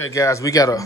Okay, guys, we got a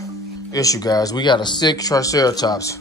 issue, guys. We got a sick Triceratops.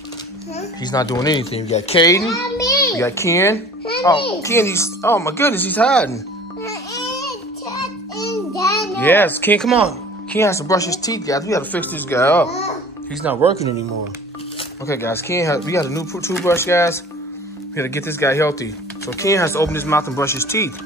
He's not doing anything. We got Kaiden. We got Kian. Oh, Kian, he's, oh my goodness, he's hiding. Yes, Kian, come on. Kian has to brush his teeth, guys. We gotta fix this guy up. He's not working anymore. Okay, guys, Kian, has, we got a new toothbrush, guys. We gotta get this guy healthy. So Kian has to open his mouth and brush his teeth.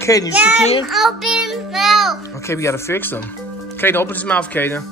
Kaiden, you see Kian? open mouth. Okay, we gotta fix him. Kaiden, open his mouth, Kaiden.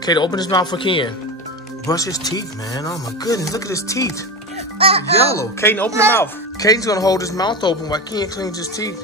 Kaiden, open his mouth for Kian. Brush his teeth, man. Oh my goodness, look at his teeth. Uh-uh. Yellow. Kaiden, open the mouth. Kaiden's gonna hold his mouth open while Kian cleans his teeth.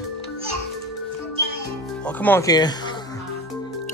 Oh, come on, Kian.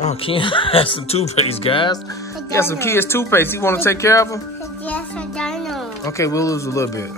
Oh, Kian has some toothpaste, guys. He has some kids' toothpaste. You wanna take care of him? Yes, I don't know. Okay, we'll lose a little bit.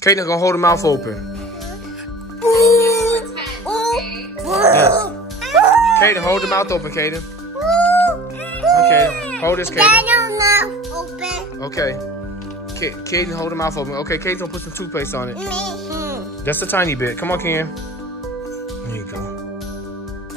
Kaiden's gonna hold the mouth open. Yes. Kaiden, hold the mouth open, Kaiden. Okay, hold this, Kaiden. mouth open. Okay. Ka- Kaiden, hold the mouth open. Okay, Kaiden's gonna put some toothpaste on it. Me. Just a tiny bit. Come on, Kian. There you go.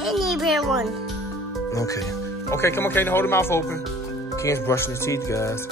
Any big one. Okay. Okay, come on, Kaiden, hold the mouth open. Kian's brushing his teeth, guys.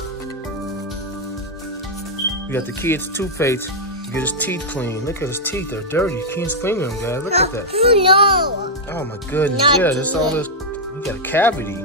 We got the kid's toothpaste. To Get his teeth clean. Look at his teeth. They're dirty. Kian's cleaning them, guys. Look at that. Knows? Oh my goodness. Not yeah, that's all this. You got a cavity.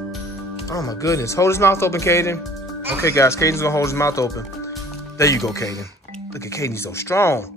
Oh my goodness. Hold his mouth open, Kaiden. Okay, guys. Kaiden's gonna hold his mouth open. There you go, Kaiden. Look at Kaiden. He's so strong.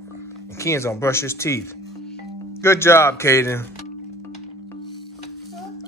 And Kian's gonna brush his teeth. Good job, Kaiden.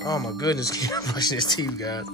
Oh my goodness, Kian brushing his teeth, guys.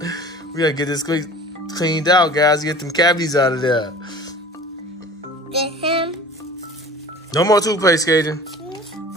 We gotta get this cleaned out, guys. Get them cavities out of there. No more toothpaste, Kaiden.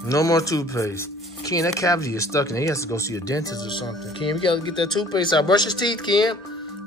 No more toothpaste. Kian, that cavity is stuck in there. He has to go see a dentist or something. Kian, we gotta get that toothpaste out. Brush his teeth, Kian.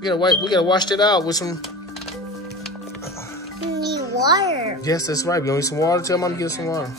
We gotta wipe. We gotta wash that out with some. You need water. Yes, that's right. We need some water. Tell mom to get some water.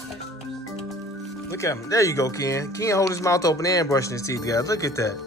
Look at him. There you go, Kian. Kian hold his mouth open and brushing his teeth, guys. Look at that.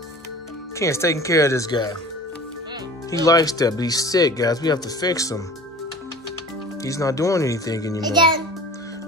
Kian's taking care of this guy. He likes that, but he's sick, guys. We have to fix him. He's not doing anything anymore. Again.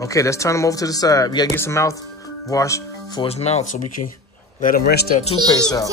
Okay, let's turn him over to the side. We gotta get some mouthwash for his mouth so we can let him rinse that toothpaste out.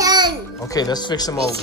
Okay, let's fix him over.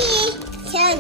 Ten.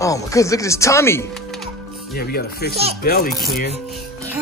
Oh my goodness, look at his tummy. Yeah, we gotta fix his belly, Kian.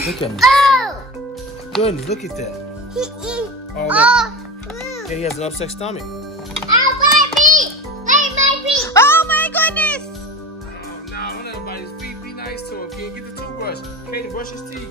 Look at him. Oh! Goodness, look at that. He eat Oh, that, all yeah, he has an upset stomach. Ow, my feet! My, my feet! Oh my goodness! Oh, no, don't let anybody's. Be nice to him, Kian. Get the toothbrush. Katie, brush his teeth.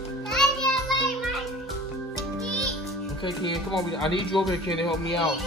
Feet! Okay, Kian, come on. we- I need you over here, Kian, to help me out. I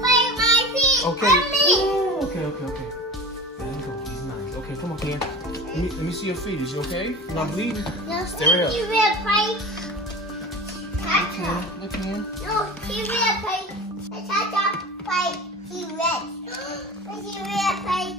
my feet! Okay. Mommy. Okay, okay, okay. There you go. He's nice. Okay, come on, Kian. Let me, let me see your feet. Is you okay? You not bleeding? No, Stay right he here. will play. Kian, look, Kian. No, he will play. Tata play. He will. He will play.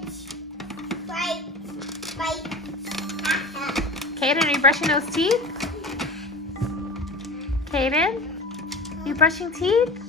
Play. Play. Kaiden, are you brushing those teeth? Kaiden, you brushing teeth?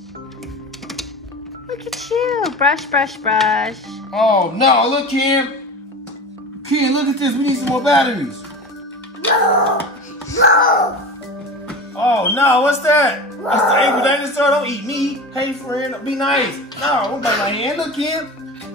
Look at you. Brush, brush, brush. Oh, no. Look, Kian. Kian, look at this. We need some more batteries. No. No. Oh, no. What's that? That's the angry dinosaur. Don't eat me. Hey, friend. Be nice. No, don't bite my hand. Look, Kian.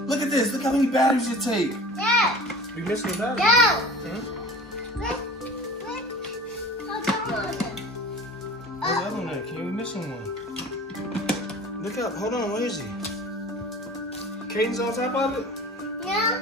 Look at this. Look how many batteries you take. No. We missing a battery. No. Hmm? Missing one. Look up. Hold on. Where is he? Kaiden's on top of it? No.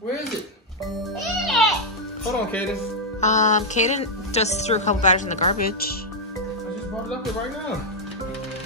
Where is it? Eat it. Hold on, Kaiden. Um, Kaiden just threw a couple batteries in the garbage. I just brought it up there right now.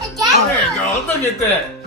Again. Oh, there you go. Look at that.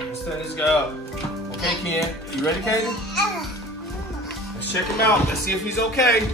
Let's turn this guy up. Okay, Kian. You ready, Kaiden? Let's check him out. Let's see if he's okay.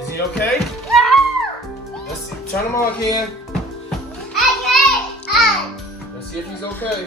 Is he okay? Let's see. Turn him on, Kian. Let's see if he's okay.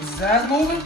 Is his eyes moving?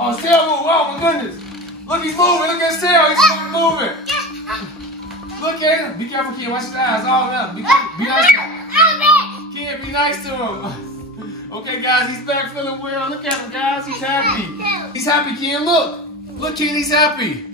Oh, his moving. Oh, my goodness. Look, he's moving. Look at his tail. He's moving. Look at him. Be careful, Kian. Watch his eyes. Oh, no. Be, be nice. Kian, Kian, be nice to him. Okay, guys, he's back feeling well. Look at him, guys. He's happy. He's happy, Kian. Look. Look, Kian, he's happy.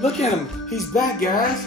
Look at him. He's back, guys.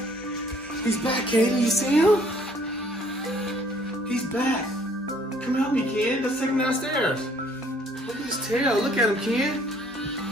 He's back, Kaiden. You see him? He's back. Come help me, Kian. Let's take him downstairs. Look at his tail. Look at him, Kian.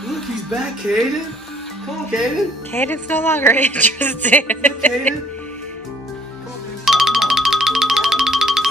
Look, he's back, Kaiden. Come on, Kaiden. Kaiden's no longer interested. Kaiden.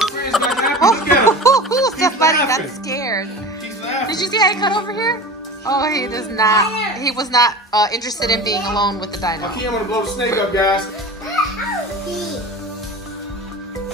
My friend's back happy. Look at him. Somebody got scared. He's. Did you see how he cut over here? Oh, he does not. He was not uh, interested in being alone with the dino. Okay, I'm gonna blow the snake up, guys.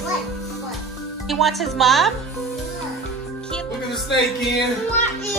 What? What? He wants his mom. Look at the snake, Kian. What is?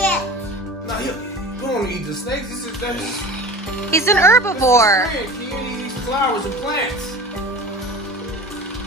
Nah, he, he don't want to eat the snakes. This is that's his He's an herbivore. friend, Kian. He eats flowers and plants.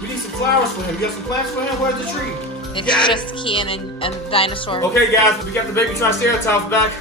We need some flowers for him. You got some plants for him? Where's the tree? It's Got it. just Kian and, and the dinosaur. Okay, guys, we got the baby Triceratops back,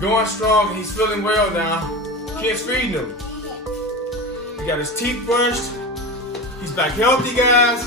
going strong. And he's feeling well now. Kian's feeding him. He got his teeth brushed. He's back healthy, guys.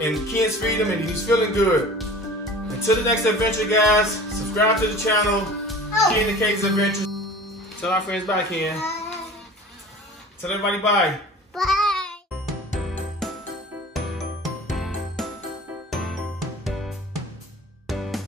And Kian's feeding him, and he's feeling good. Until the next adventure, guys, subscribe to the channel, oh. Kian and Kate's Adventures. Tell our friends bye, Kian. Tell everybody bye.